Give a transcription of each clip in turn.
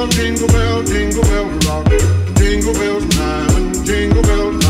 bell, jingle bell, jingle bell rock. Jingle bells time, jingle bell time.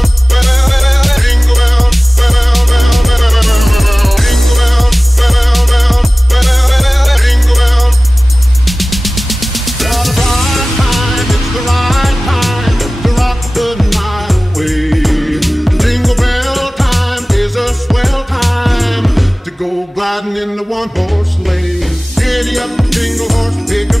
go gliding in the one horse lane. Giddy up, jingle horse, pick up.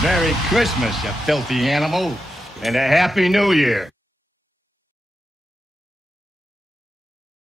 Merry Christmas, you filthy animal, and a Happy New Year.